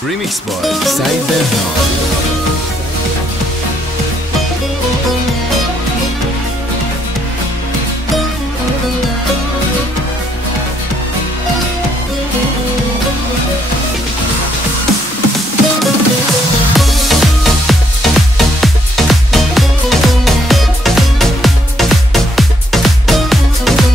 Remix boy, by the Bernard.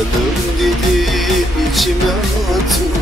Canım dedim içime attım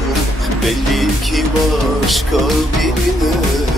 Belli ki başka birine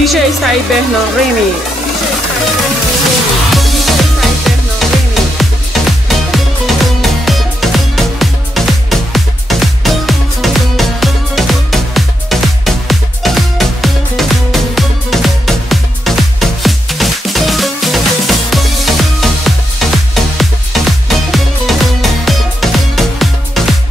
DJ Said Behnan Remix.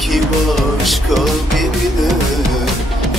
ki başka birine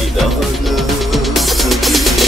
inanırım tabii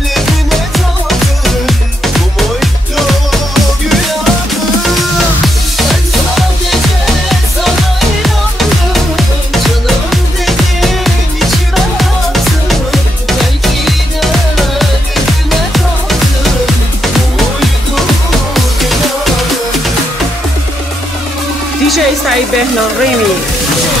DJ Saibernan Remix.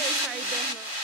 Deixa eu sair da.